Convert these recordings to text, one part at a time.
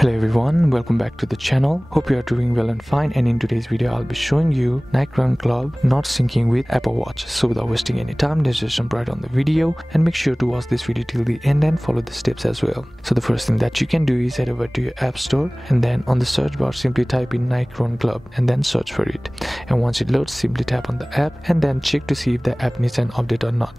Hello everyone, welcome back to the channel. Hope you are doing well and fine and in today's video I'll be showing you Nike Run Club not syncing with Apple Watch. So without wasting any time, let's just jump right on the video and make sure to watch this video till the end and follow the steps as well. So the first thing that you can do is head over to your app store and then on the search bar simply type in Nike Run Club and then search for it. And once it loads, simply tap on the app and then check to see if the app needs an update or not.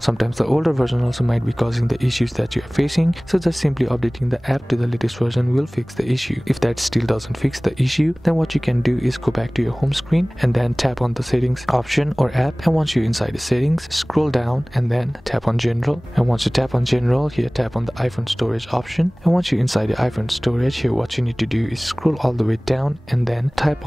Sometimes the older version also might be causing the issues that you are facing, so just simply updating the app to the latest version will fix the issue. If that still doesn't fix the issue, then what you can do is go back to your home screen and then tap on the settings option or app. And once you're inside the settings, scroll down and then tap on general. And once you tap on general, here tap on the iPhone storage option. And once you're inside the iPhone storage, here what you need to do is scroll all the way down and then tap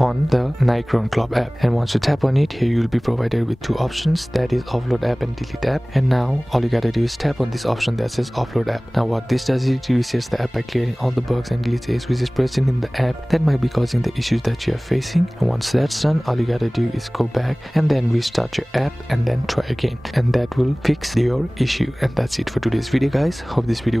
on the Nike Run Club app. And once you tap on it, here you'll be provided with two options that is offload app and delete app. And now all you gotta do is tap on this option that says offload app. Now what this does is it resets the app by clearing all the bugs and glitches which is present in the app that might be causing the issues that you are facing. And once that's done all you gotta do is go back and then restart your app and then try again. And that will fix your issue. And that's it for today's video guys. Hope this video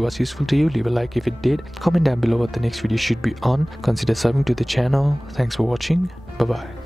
was useful to you. Leave a like if it did. Comment down below what the next video should be on. Consider subscribing to the channel. Thanks for watching. Bye bye